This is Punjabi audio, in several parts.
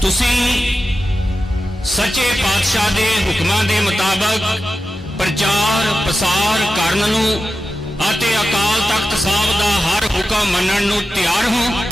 ਤੁਸੀਂ ਸੱਚੇ ਪਾਤਸ਼ਾਹ ਦੇ ਹੁਕਮਾਂ ਦੇ ਮੁਤਾਬਕ ਪ੍ਰਚਾਰ, ਪ੍ਰਸਾਰ ਕਰਨ ਨੂੰ ਅਤੇ ਅਕਾਲ ਤਖਤ ਸਾਹਿਬ ਦਾ ਹਰ ਹੁਕਮ ਮੰਨਣ ਨੂੰ ਤਿਆਰ ਹੋ।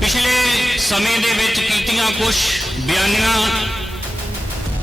ਪਿਛਲੇ ਸਮੇਂ ਦੇ ਵਿੱਚ ਕੀਤੀਆਂ ਕੁਝ ਬਿਆਨੀਆਂ,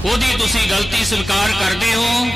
ਉਹਦੀ ਤੁਸੀਂ ਗਲਤੀ ਸਵੀਕਾਰ ਕਰਦੇ ਹੋ।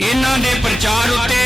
ਇਹਨਾਂ ਦੇ ਪ੍ਰਚਾਰ ਉੱਤੇ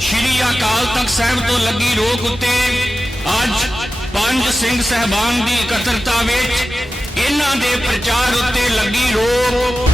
ਸ਼੍ਰੀ ਅਕਾਲ ਤਖਤ ਸਾਹਿਬ ਤੋਂ ਲੱਗੀ ਰੋਕ ਉੱਤੇ ਅੱਜ ਪੰਜ ਸਿੰਘ ਸਹਿਬਾਨ ਦੀ ਇਕੱਤਰਤਾ ਵਿੱਚ ਇਹਨਾਂ ਦੇ ਪ੍ਰਚਾਰ ਉੱਤੇ ਲੱਗੀ ਰੋਕ।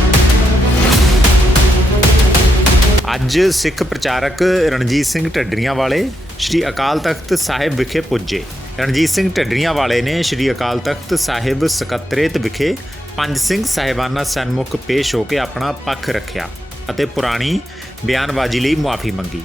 ਅੱਜ ਸਿੱਖ ਪ੍ਰਚਾਰਕ ਰਣਜੀਤ ਸਿੰਘ ਢੱਡਰੀਆਂ ਵਾਲੇ ਸ੍ਰੀ ਅਕਾਲ ਤਖਤ ਸਾਹਿਬ ਵਿਖੇ ਪੁੱਜੇ। ਰਣਜੀਤ ਸਿੰਘ ਢੱਡਰੀਆਂ ਵਾਲੇ ਨੇ ਸ੍ਰੀ ਅਕਾਲ ਤਖਤ ਸਾਹਿਬ ਸਕੱਤਰੇਤ ਵਿਖੇ ਪੰਜ ਸਿੰਘ ਸਾਹਿਬਾਨਾਂ ਸਨਮੁਖ ਪੇਸ਼ ਹੋ ਕੇ ਆਪਣਾ ਪੱਖ ਰੱਖਿਆ ਅਤੇ ਪੁਰਾਣੀ ਬਿਆਨਬਾਜ਼ੀ ਲਈ ਮੁਆਫੀ ਮੰਗੀ।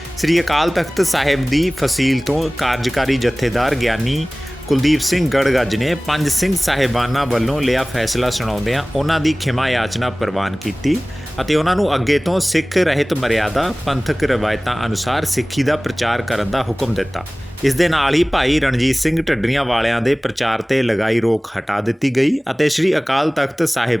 ਸ੍ਰੀ ਅਕਾਲ ਤਖਤ ਸਾਹਿਬ ਦੀ ਫਸੀਲ ਤੋਂ ਕਾਰਜਕਾਰੀ ਜਥੇਦਾਰ ਗਿਆਨੀ ਕੁਲਦੀਪ ਸਿੰਘ ਗੜਗੱਜ ਨੇ ਪੰਜ ਸਿੰਘ ਸਾਹਿਬਾਨਾਂ ਵੱਲੋਂ ਲਿਆ ਫੈਸਲਾ ਸੁਣਾਉਂਦਿਆਂ ਉਹਨਾਂ ਦੀ ਖਿਮਾ ਯਾਚਨਾ ਪ੍ਰਵਾਨ ਕੀਤੀ ਅਤੇ ਉਹਨਾਂ ਨੂੰ ਅੱਗੇ ਤੋਂ ਸਿੱਖ ਰਹਿਤ ਮਰਿਆਦਾ, ਪੰਥਕ ਰਵਾਇਤਾਂ ਅਨੁਸਾਰ ਸਿੱਖੀ ਦਾ ਪ੍ਰਚਾਰ ਕਰਨ ਦਾ ਹੁਕਮ ਦਿੱਤਾ। ਇਸ ਦੇ ਨਾਲ ਹੀ ਭਾਈ ਰਣਜੀਤ ਸਿੰਘ ਢੱਡਰੀਆਂ ਵਾਲਿਆਂ ਦੇ ਪ੍ਰਚਾਰ ਤੇ ਲਗਾਈ ਰੋਕ ਹਟਾ ਦਿੱਤੀ ਗਈ ਅਤੇ ਸ੍ਰੀ ਅਕਾਲ ਤਖਤ ਸਾਹਿਬ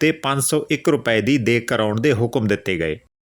ਤੇ 501 ਰੁਪਏ ਦੀ ਦੇਖ ਕਰਾਉਣ ਦੇ ਹੁਕਮ ਦਿੱਤੇ ਗਏ।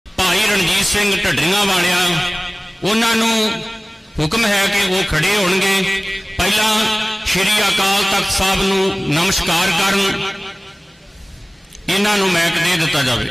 ਭਾਈ ਰਣਜੀਤ ਸਿੰਘ ਢੱਡਰੀਆਂ ਵਾਲਿਆਂ ਉਹਨਾਂ ਨੂੰ ਹੁਕਮ ਹੈ ਕਿ ਉਹ ਖੜੇ ਹੋਣਗੇ। ਪਹਿਲਾਂ ਸ਼੍ਰੀ ਅਕਾਲ ਤਖਤ ਸਾਹਿਬ ਨੂੰ ਨਮਸਕਾਰ ਕਰਨ। ਇਹਨਾਂ ਨੂੰ ਮੈਕ ਦੇ ਦਿੱਤਾ ਜਾਵੇ।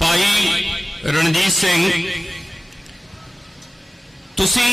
ਭਾਈ ਰਣਜੀਤ ਸਿੰਘ, ਤੁਸੀਂ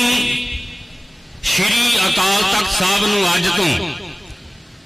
ਸ਼੍ਰੀ ਅਕਾਲ ਤਖਤ ਸਾਹਿਬ ਨੂੰ ਅੱਜ ਤੋਂ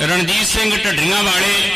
ਰਣਜੀਤ ਸਿੰਘ ਢੱਡਰੀਆਂ ਵਾਲੇ,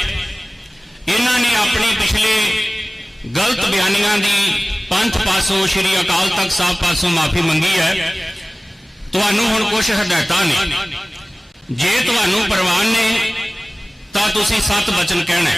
ਇਹਨਾਂ ਨੇ ਆਪਣੇ ਪਿਛਲੇ ਗਲਤ ਬਿਆਨੀਆਂ ਦੀ ਪੰਥ ਪਾਸੋਂ, ਸ਼੍ਰੀ ਅਕਾਲ ਤਖਤ ਸਾਹਿਬ ਪਾਸੋਂ ਮਾਫੀ ਮੰਗੀ ਹੈ। ਤੁਹਾਨੂੰ ਹੁਣ ਕੁਝ ਹਦਾਇਤਾਂ ਨੇ। ਜੇ ਤੁਹਾਨੂੰ ਪ੍ਰਵਾਨ ਨੇ, ਤਾਂ ਤੁਸੀਂ ਸਤ ਬਚਨ ਕਹਿਣਾ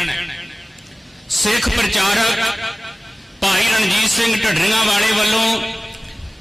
ਸਿੱਖ ਪ੍ਰਚਾਰਕ ਭਾਈ ਰਣਜੀਤ ਸਿੰਘ ਢੱਡਰੀਆਂ ਵਾਲੇ ਵੱਲੋਂ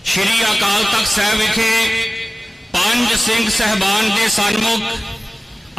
ਸ਼੍ਰੀ ਅਕਾਲ ਤਖਤ ਸਾਹਿਬ ਵਿਖੇ ਪੰਜ ਸਿੰਘ ਸਹਿਬਾਨ ਦੇ ਸਨਮੁਖ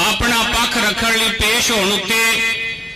ਆਪਣਾ ਪੱਖ ਰੱਖਣ ਲਈ ਪੇਸ਼ ਹੋਣ ਉੱਤੇ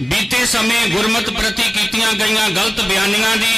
ਬੀਤੇ ਸਮੇਂ ਗੁਰਮਤ ਪ੍ਰਤੀ ਕੀਤੀਆਂ ਗਈਆਂ ਗਲਤ ਬਿਆਨੀਆਂ ਦੀ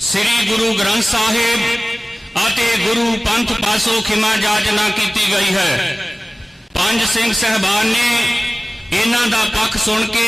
ਸ੍ਰੀ ਗੁਰੂ ਗ੍ਰੰਥ ਸਾਹਿਬ ਅਤੇ ਗੁਰੂ ਪੰਥ ਪਾਸੋਂ ਖਿਮਾ ਜਾਚਨਾ ਕੀਤੀ ਗਈ ਹੈ। ਪੰਜ ਸਿੰਘ ਸਹਿਬਾਨ ਨੇ ਇਹਨਾਂ ਦਾ ਪੱਖ ਸੁਣ ਕੇ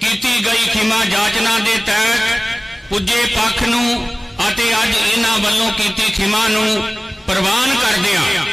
ਕੀਤੀ ਗਈ ਖਿਮਾ ਜਾਚਨਾ ਦੇ ਤਹਿਤ ਪੁੱਜੇ ਪੱਖ ਨੂੰ ਅਤੇ ਅੱਜ ਇਹਨਾਂ ਵੱਲੋਂ ਕੀਤੀ ਖਿਮਾ ਨੂੰ ਪ੍ਰਵਾਨ ਕਰਦਿਆਂ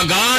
ਅਗਾਹ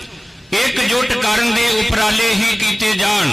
ਇਕਜੁੱਟ ਕਰਨ ਦੇ ਉਪਰਾਲੇ ਹੀ ਕੀਤੇ ਜਾਣ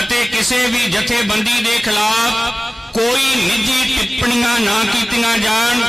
ਅਤੇ ਕਿਸੇ ਵੀ ਜਥੇਬੰਦੀ ਦੇ ਖਿਲਾਫ ਕੋਈ ਨਿੱਜੀ ਟਿੱਪਣੀਆਂ ਨਾ ਕੀਤੀਆਂ ਜਾਣ।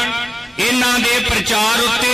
ਇਹਨਾਂ ਦੇ ਪ੍ਰਚਾਰ ਉੱਤੇ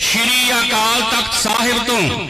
ਸ਼੍ਰੀ ਅਕਾਲ ਤਖਤ ਸਾਹਿਬ ਤੋਂ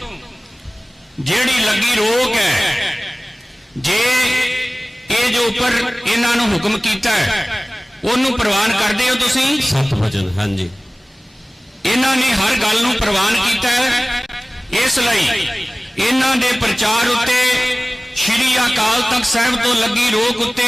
ਜਿਹੜੀ ਲੱਗੀ ਰੋਕ ਹੈ ਜੇ ਇਹ ਜੋ ਉੱਪਰ ਇਹਨਾਂ ਨੂੰ ਹੁਕਮ ਕੀਤਾ ਹੈ ਉਹਨੂੰ ਪ੍ਰਵਾਨ ਕਰਦੇ ਹੋ ਤੁਸੀਂ? ਸਤ ਵਚਨ ਹਾਂਜੀ। ਇਹਨਾਂ ਨੇ ਹਰ ਗੱਲ ਨੂੰ ਪ੍ਰਵਾਨ ਕੀਤਾ ਹੈ। ਇਸ ਲਈ ਇਹਨਾਂ ਦੇ ਪ੍ਰਚਾਰ ਉੱਤੇ ਸ਼੍ਰੀ ਅਕਾਲ ਤਖਤ ਸਾਹਿਬ ਤੋਂ ਲੱਗੀ ਰੋਕ ਉੱਤੇ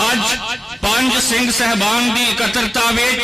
ਅੱਜ ਪੰਜ ਸਿੰਘ ਸਹਿਬਾਨ ਦੀ ਇਕੱਤਰਤਾ ਵਿੱਚ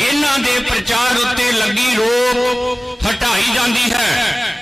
ਇਹਨਾਂ ਦੇ ਪ੍ਰਚਾਰ ਉੱਤੇ ਲੱਗੀ ਰੋਕ ਹਟਾਈ ਜਾਂਦੀ ਹੈ।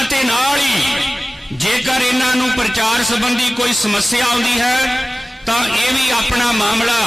ਅਤੇ ਨਾਲ ਹੀ ਜੇਕਰ ਇਹਨਾਂ ਨੂੰ ਪ੍ਰਚਾਰ ਸੰਬੰਧੀ ਕੋਈ ਸਮੱਸਿਆ ਆਉਂਦੀ ਹੈ, ਤਾਂ ਇਹ ਵੀ ਆਪਣਾ ਮਾਮਲਾ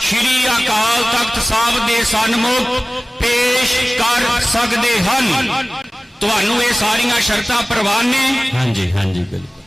ਸ਼੍ਰੀ ਅਕਾਲ ਤਖਤ ਸਾਹਿਬ ਦੇ ਸਨਮੁਖ ਪੇਸ਼ ਕਰ ਸਕਦੇ ਹਨ। ਤੁਹਾਨੂੰ ਇਹ ਸਾਰੀਆਂ ਸ਼ਰਤਾਂ ਪ੍ਰਵਾਨ ਨੇ। ਹਾਂਜੀ ਹਾਂਜੀ ਬਿਲਕੁਲ।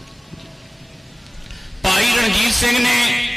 ਭਾਈ ਰਣਜੀਤ ਸਿੰਘ ਨੇ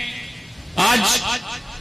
ਅੱਜ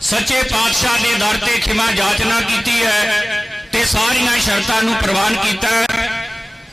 ਸੱਚੇ ਪਾਤਸ਼ਾਹ ਦੇ ਦਰ ਤੇ ਖਿਮਾ ਜਾਚਨਾ ਕੀਤੀ ਹੈ ਤੇ ਸਾਰੀਆਂ ਸ਼ਰਤਾਂ ਨੂੰ ਪ੍ਰਵਾਨ ਕੀਤਾ ਹੈ।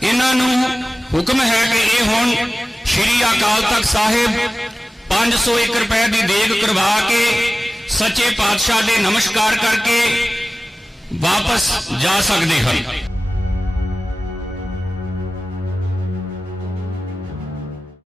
ਇਹਨਾਂ ਨੂੰ ਹੁਕਮ ਹੈ ਕਿ ਇਹ ਹੁਣ ਸ਼੍ਰੀ ਅਕਾਲ ਤਖਤ ਸਾਹਿਬ 501 ਰੁਪਏ ਦੀ ਦੇਗ ਕਰਵਾ ਕੇ ਸੱਚੇ ਪਾਤਸ਼ਾਹ ਦੇ ਨਮਸਕਾਰ ਕਰਕੇ ਵਾਪਸ ਜਾ ਸਕਦੇ ਹਨ।